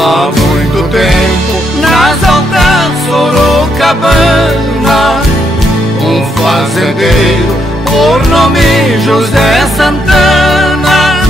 Há muito tempo, nas altas Sorocabana, um fazendeiro, por nome José Santana,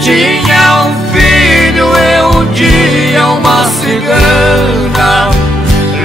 tinha um filho e um dia uma cigana.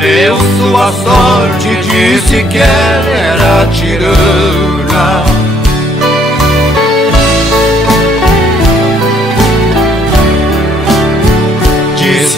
Leu sua sorte, disse que ela era tirana.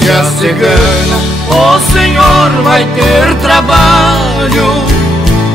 A cigana: O senhor vai ter trabalho,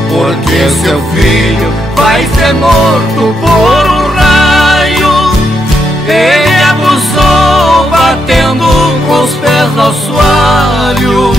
porque seu filho vai ser morto por um raio. Ele abusou, batendo com os pés no assoalho.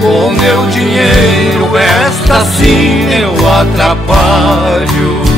Com meu dinheiro, esta sim eu atrapalho.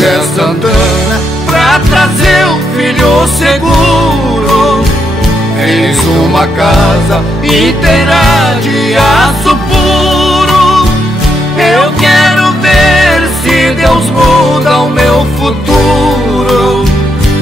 José Santana pra trazer o filho seguro. Fez uma casa inteira de aço puro. Eu quero ver se Deus muda o meu futuro.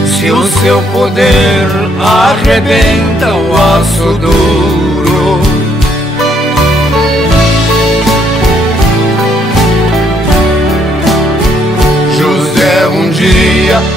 Se o seu poder arrebenta o aço duro.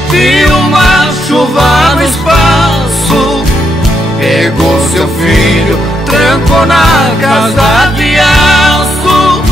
Viu uma chuva no espaço, pegou seu filho, trancou na casa de aço.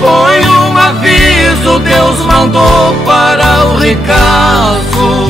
Foi um aviso, Deus mandou para o ricaço.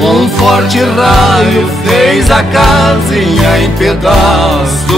Um forte raio fez a casinha em pedaço.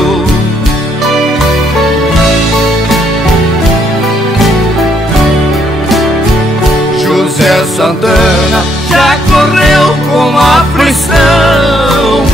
José Santana já correu com aflição.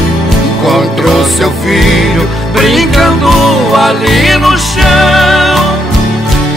Encontrou seu filho brincando ali no chão.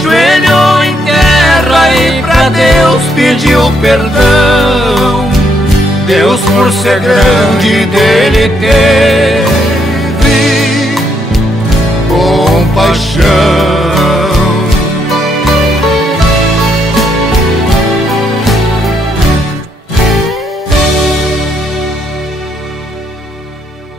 Joelhou em terra e pra Deus pediu perdão. Deus, por ser grande, dele teve